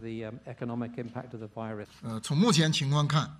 the economic impact of the virus 呃，从目前情况看，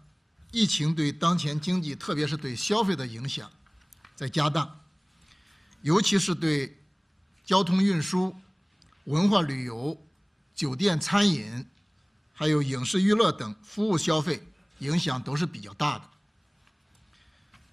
疫情对当前经济，特别是对消费的影响在加大，尤其是对交通运输、文化旅游、酒店餐饮，还有影视娱乐等服务消费影响都是比较大的。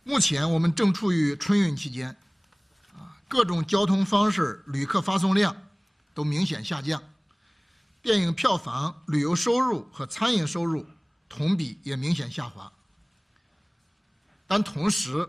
目前我们正处于春运期间，啊，各种交通方式旅客发送量都明显下降。电影票房、旅游收入和餐饮收入同比也明显下滑，但同时，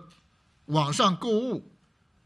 网上购物、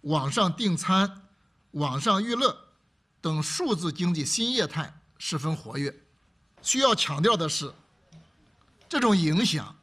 网上订餐、网上娱乐等数字经济新业态十分活跃。需要强调的是，这种影响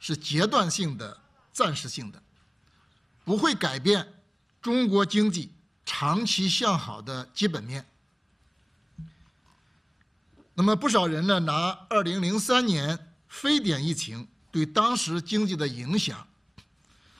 是阶段性的、暂时性的，不会改变中国经济长期向好的基本面。那么不少人呢拿二零零三年非典疫情对当时经济的影响，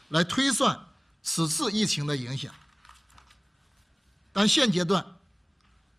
来推算此次疫情的影响。但现阶段，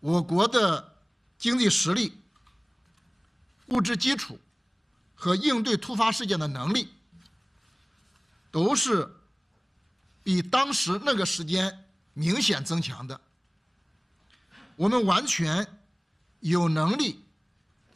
我国的经济实力、物质基础和应对突发事件的能力，都是比当时那个时间明显增强的。我们完全有能力。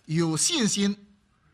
有信心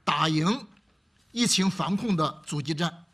打赢疫情防控的阻击战，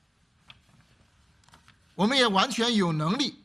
我们也完全有能力、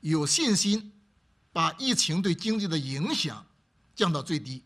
有信心把疫情对经济的影响降到最低。